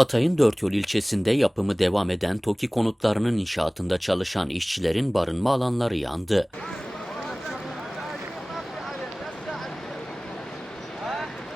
Hatay'ın Dörtyol ilçesinde yapımı devam eden TOKİ konutlarının inşaatında çalışan işçilerin barınma alanları yandı.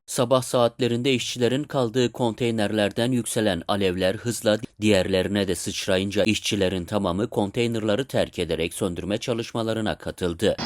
Sabah saatlerinde işçilerin kaldığı konteynerlerden yükselen alevler hızla diğerlerine de sıçrayınca işçilerin tamamı konteynerları terk ederek söndürme çalışmalarına katıldı.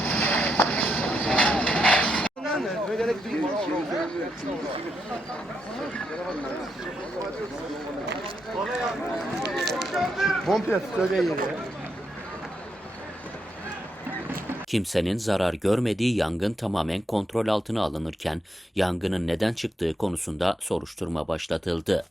Kimsenin zarar görmediği yangın tamamen kontrol altına alınırken yangının neden çıktığı konusunda soruşturma başlatıldı.